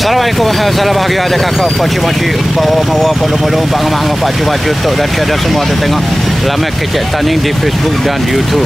Assalamualaikum. Salam bahagia ada kakak Pakcik-pakcik Bawa-bawa Polo-polo Bang-bang Pakcik-pakcik Tok dan Cik semua. Ada tengok Lama kecek taning Di Facebook dan Youtube.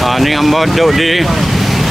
Ha, Ni yang duduk di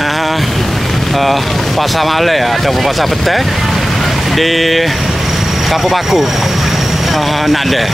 uh, uh, Pasar Malay Atau Pasar Petai Di Kampung Paku uh, Nak ada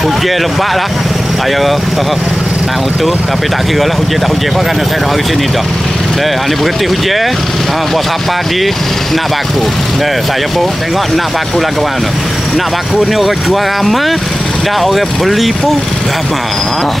Hujan lebat lah. Saya uh, Nak utuh Tapi tak kira lah Hujan tak hujan pun Kerana saya nak hari sini dah Eh, ini berhenti hujan. Ha, buat apa di nak baku. Eh, saya pun tengok nak baku lah ke mana. Nak baku ni orang jual ramai. Dan orang beli pun ramai. Ha.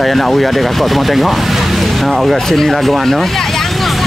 Saya nak uya adik kakak semua tengok. Ha, orang sini lah ke mana.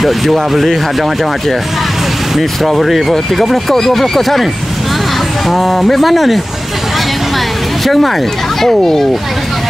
Duk jual beli ada macam-macam. Ni strawberry pun. 30 kok, 20 kok sana ni. Ha, uh, mana ni? Chiang Mai. Chiang Mai. Oh.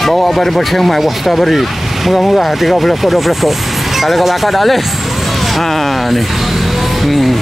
Bawa daripada Chiang Mai. Wah, strawberry. Murah-murah. 30 kok, 20 kok. Kalau kau bakar tak boleh. Ha ni. Hmm.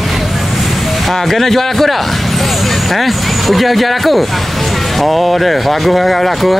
Ha kena jual aku tak? Eh? Ujian-ujian aku? Oh deh, bagus kalau aku.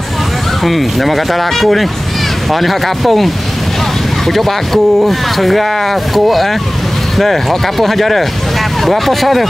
Hmm, nama kata laku ni. Oh ni hak kapung. Pucuk baku, serah, kok eh. Deh, hak kapung aja deh. Berapa sah tu?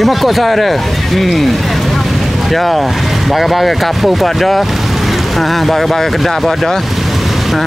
Lima kok sah deh. Hmm. Ya, barang-barang kapung pada. Ha, barang-barang kedah pada. Ha.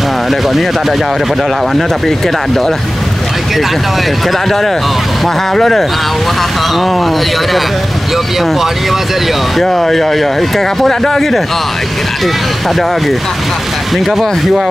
Ha, dah kat ni tak ada jauh daripada laut mana tapi ikan tak ada lah. Ikan tak ada. Ikan tak ada dah. Oh. Mahal pula dah. Mahal. Oh. Dia dah. Dia punya Ha. buah ni masa dia. Ya, ya, ya. Ikan kapur tak ada lagi dah. Ah, ikan tak Eh, tak ada lagi. Ni apa? Jual.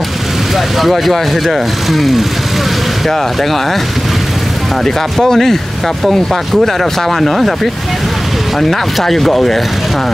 Jual-jual saja. Hmm. Ya, tengok eh. Ha, di kampung ni, kampung Paku tak ada besar mana tapi ha, nak besar juga orang. Ha.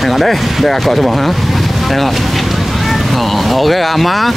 Tengok deh, dia kakak semua. Ha. Tengok. Ha, orang ramai.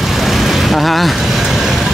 Ha.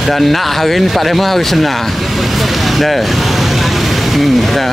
Dan nak hari ni Pak Demo hari senang. Deh. Hmm, dah.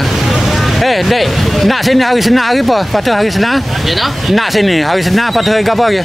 Eh, dek, nak sini hari senang hari apa? Patut hari senang? Ya no? Nak sini hari senang patut hari apa lagi?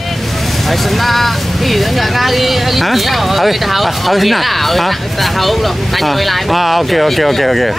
Hari senang. Eh, enggak hari hari Ha? ni. oh, Hari- Kita tahu. ha, hari senang? Ha? Tahu lah. Tanya orang lain. Ah, okey okey okey okey.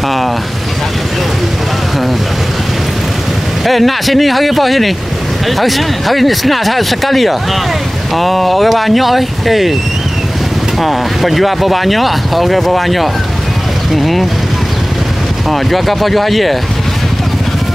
Ah. Ha. Eh, nak sini hari apa sini? Hari hari ni senang se- sekali ya? Oh, orang banyak eh. Eh. Ha, penjual apa banyak, orang apa banyak. Mhm. Ha, jual apa jual haji? eh?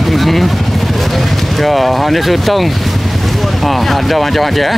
Mhm. Ya, ha ni sutong. Ha, ada macam-macam eh.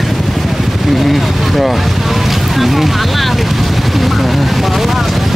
Mhm. Ya.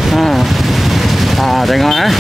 Ha. Ha, tengok eh.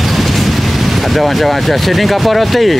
Ada macam-macam. Sini kapal roti.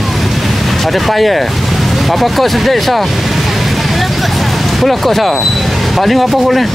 Ada payah. Apa kok sedek sah? Puluh kok sah. Pak ni apa kok ni?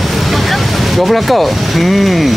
Dua puluh kok. Hmm.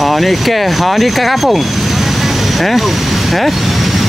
Ha ni ikan. Ha ni ikan kapung. Eh? Eh?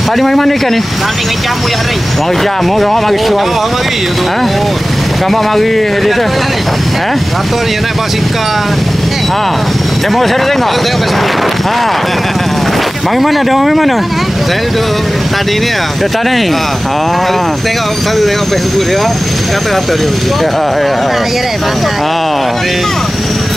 Pak ni mari mana ikan ni? Nanti dengan jamu ya hari. Mari jamu, kamu mari suar. mari tu. Ha? Kamu mari dia tu. Eh? Rato ni naik basikal. Ha. Demo saya tengok. Tengok Facebook. Ha. Mari mana? Dia mari mana? Saya duduk tadi ni lah. Dia tak ni. Ha. Ha. Tengok selalu tengok Facebook dia. Kata-kata dia. Ya, ya. Ya. Ha.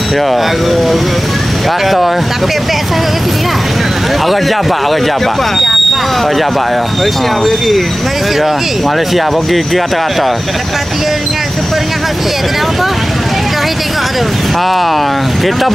Ya. aku Kata Tapi beg saya ke sini lah. orang jabat, orang jabat. Jabat. Orang jabat ya. Malaysia Ha. lagi. Malaysia Ya, lagi. Malaysia pergi pergi kata-kata. Lepas dia dengan super dengan hasil tu nama hari tengok tu. Ha, kita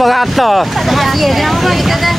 dah.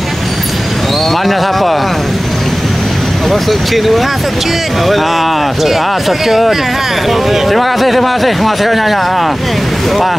mana siapa? Apa sok chin tu? Ha, sok cun. Ha, so, ha, socun. Terima kasih, terima kasih. Terima kasih banyak. Ha. Ha.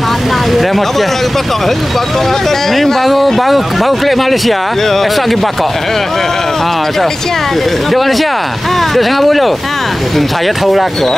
Demo je. atas. Ni baru baru baru klik Malaysia. Ya. Esok lagi bakar. Ha, so. Malaysia. Dia Malaysia. Ha. Dia sangat bulu. Ha. Saya tahu lah kau.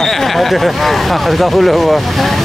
Sangat bulu.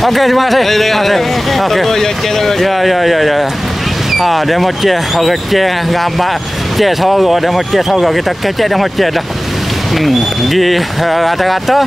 Okey, terima kasih. Terima kasih. Okey. Ya, ya, ya, ya. Ha, demo cek, orang cek gambar cek soro, demo cek soro kita kecek demo cek dah. Hmm, di uh, rata-rata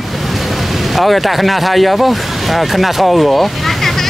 orang tak kenal saya apa, uh, kenal soro.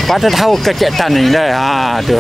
Patut tahu kecetan ni dah. Ha, tu.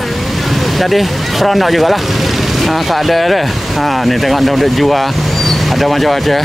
Jadi seronok jugalah. Ha, tak ada dah. Ha, ni tengok dia duk jual. Ada macam-macam.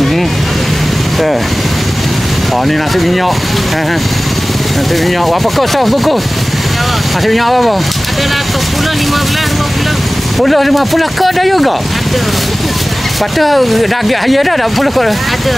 Hmm. Eh. Oh, ni nasi minyak. Eh, eh. Nasi minyak. Apa kau sah buku? Nasi minyak apa? Ada lah 10, 15, 20. Puluh lima puluh kau dah juga. Ada. Lepas tu daging ayah dah dah puluh kau. Ada.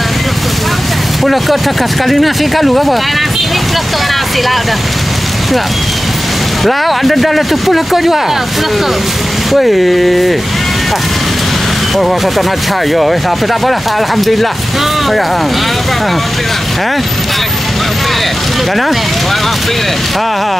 Puluh kau tak sekali nasi kalu apa? Nasi ni peletok nasi lah dah. Tak. Lauk ada dalam tu puluh kau jual. Ha, peletok. Weh. Ah, Oh, rasa tak nak cahaya. Eh. Apa tak apalah. Alhamdulillah. Oh, ya. Ha. Ha. Eh? Kana? Ha ha.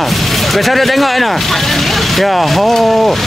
Biasa ada tengok ni. Ya, oh.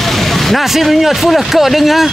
Nasi minyak 10 kok dengar.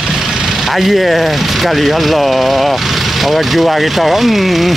Aye, sekali Allah. Orang jual kita. Hmm.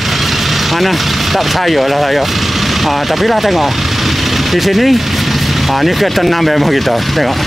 Mana? Tak percaya lah saya. Ha, tapi lah tengok. Di sini Ha ni ketenang memang kita. Tengok.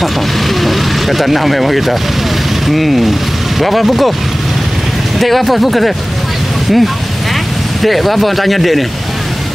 ketenang memang kita. Hmm. Berapa buku? Dek berapa buku tu? Hmm. Dek berapa tanya dek ni?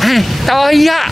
Eh, tak ayak.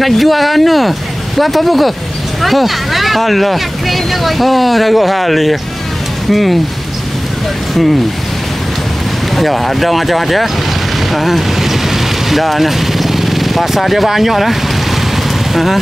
Nak jual mana? Berapa buku? Oh, Allah. Oh, tengok kali. Hmm. Hmm. Ya, ada macam-macam. Ha. Dan pasar dia banyak lah. Ha.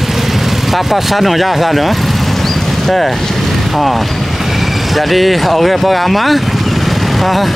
Tapas sana je sana. Eh. Ha. Jadi orang peramah ha.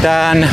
dan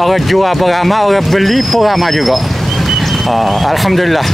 orang jual peramah, orang beli peramah juga. Ha. Alhamdulillah.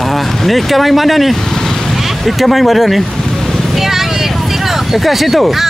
Ha. Ni ikan main mana ni? Ikan main mana ni? Dia angin situ. Ikan situ? Ha.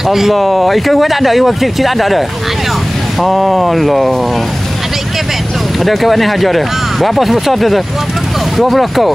Allah. Ikan gua tak ada. Ikan tak ada dah. Ada. Allah. Ada ikan bet tu. Ada ikan ni hajar dah. Berapa sebesar tu tu? 20 kok. 20 kau.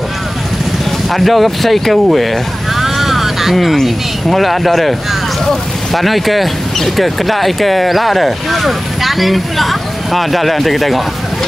Ada orang pesan ikan uwe. Ha, tak ada Hmm. sini. Mula ada dah. Ha. Tanah ikan ikan kedai ikan lah dah. Dan Hmm. ni pula. Ha dah lah nanti kita tengok.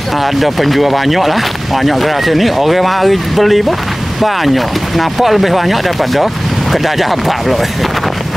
Ha, ada penjual banyak lah. Banyak gerak sini. Orang mari beli pun banyak. Nampak lebih banyak daripada kedai jabat pula.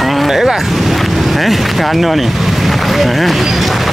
Ha, eh kan? Eh, mana ni? Eh.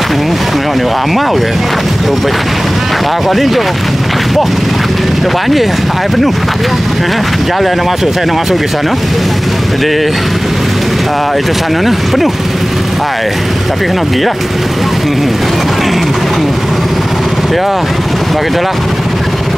Hmm, ni ramai ke? Lebih. Ha, kau ni tu. Wah, tu banjir. Air penuh. Eh, jalan nak masuk. Saya nak masuk ke sana. Jadi, uh, itu sana ni penuh. Air. Tapi kena pergi lah. Hmm. Ya, begitulah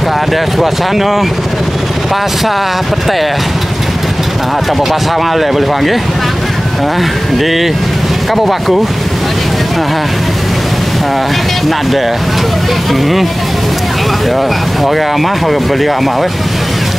keadaan suasana pasar petai ha, atau pasar malai boleh panggil ha, di Kampung Baku ha, ha, Nada hmm. ya, orang ramah orang beli ramah weh.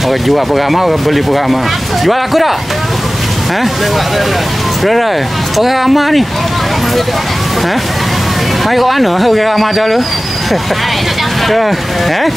orang jual pun ramah orang beli pun ramah jual aku tak? Ha? Dah Orang ramah ni Ha? Mai kat mana orang ramah tu lu? Ya, eh?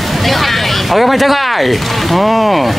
Orang macam ai. Oh.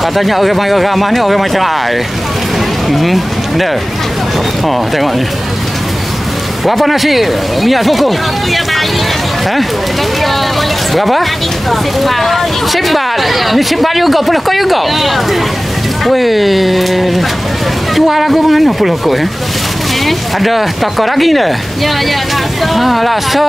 Katanya orang mai ramah ni orang macam ai. Mhm. Dah. Oh, tengok ni. Berapa nasi minyak suku? Eh? Berapa? Sebat. Ni sebat juga, puluh kau juga. Weh. Jual lagu mana puluh kau eh? Ada toko lagi dah. Ya, ya, laksa. Ha, laksa.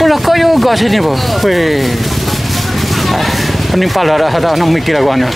Pula kau juga sini pun. Weh. Ah, Penimpal dah dah tak nak mikir aku mana.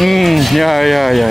hmm, ya ya ya.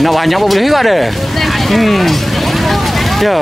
Nak banyak pun boleh juga ada. Hmm. Ya,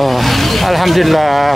alhamdulillah.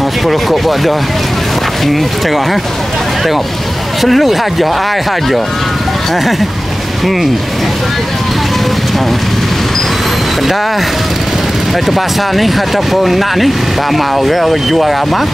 Ha, 10 kok buat dah. Hmm, tengok ha. Tengok. Selut saja, air saja. hmm. Ha. Kedah itu pasar ni ataupun nak ni ramai orang orang jual ramai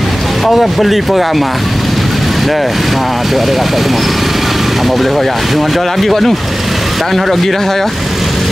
orang beli pun ramai dah ha tu ada rapat semua. Amba boleh kaya cuma ada lagi kat tu tak nak pergi dah saya.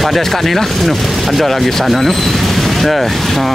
Pada sekat ni lah tu ada lagi sana tu dah ha.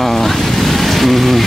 Hmm.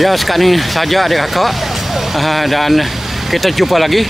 ya sekat ni saja adik kakak. Ha, dan kita jumpa lagi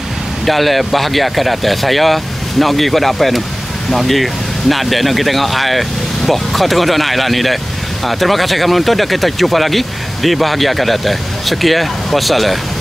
dalam bahagia akan datang. Saya nak pergi kau dapat tu nak pergi nak ada nak kita tengok air Boh, kau tengok nak naik lah ni deh. Ha, terima kasih kerana menonton dan kita jumpa lagi di bahagia akan datang. Sekian, wassalam.